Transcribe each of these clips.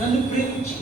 నన్ను ప్రేమించి.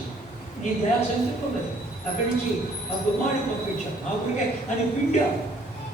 నీ దయా సంకల్పమని అక్కడి నుంచి ఆ కుమారుని పంపించావు. నా కొరికే అని పిండావు.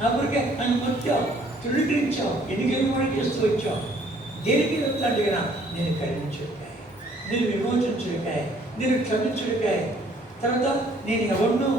నా కొరికే అని మొత్తావు తృణీకరించావు. ఎన్నికలు కూడా చేస్తూ వచ్చావు. దేనికి వెళ్తాడుగా నేను కరుణించుడికాయ నేను విమోచించుడికాయ నేను క్షమించుడికాయ తర్వాత నేను ఎవరినో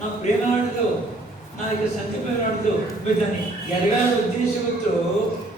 నా ప్రేమాడుతో నా యొక్క సంతపేనాడుతో మీరు దాన్ని ఎరగాల ఉద్దేశంతో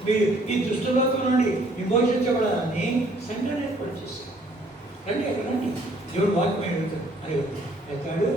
మీరు ఈ దుష్టలోకం నుండి విమోచించబడాలని సంఘటన రండి అక్కడ రండి దేవుడు వాక్యం అడుగుతాడు అని వెళ్తాడు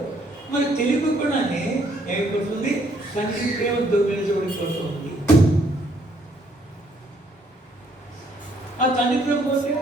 మరి తెలియకుండానే ఏమైపోతుంది తండ్రి ప్రేమ దొంగిలించబడిపోతుంది ఆ తండ్రి ప్రేమ పోతే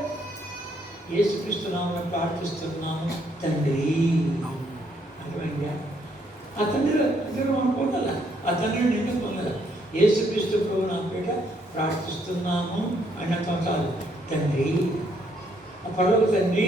యేసుక్రీస్తున్నామని ప్రార్థిస్తున్నాము తండ్రి. అర్థమైందా? ఆ తండ్రి దగ్గర మనం పొందాల? ఆ తండ్రి నిన్ను పొందాల? ఏసుక్రీస్తు ప్రభు నా పేట ప్రార్థిస్తున్నాము అన్న కాదు తండ్రి. పడవ తండ్రి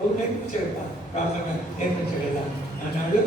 ఓ నేర్పించాడు ప్రార్థన నేర్పించాడు అన్నాడు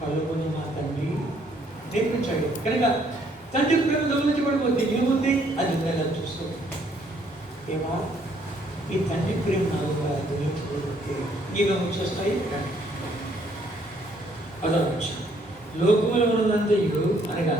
పలుకొని మా తండ్రి. నేర్పించాడు. కనుక తండ్రి ప్రేమ గమనించబడిపోతే ఏముంది? అది నెల చూస్తూ ఏమా? ఈ తండ్రి ప్రేమ నాకు గమనించబడిపోతే ఇవేమో వచ్చేస్తాయి? పదవచ్చు లోకములు ఉన్నదంతయు అనగా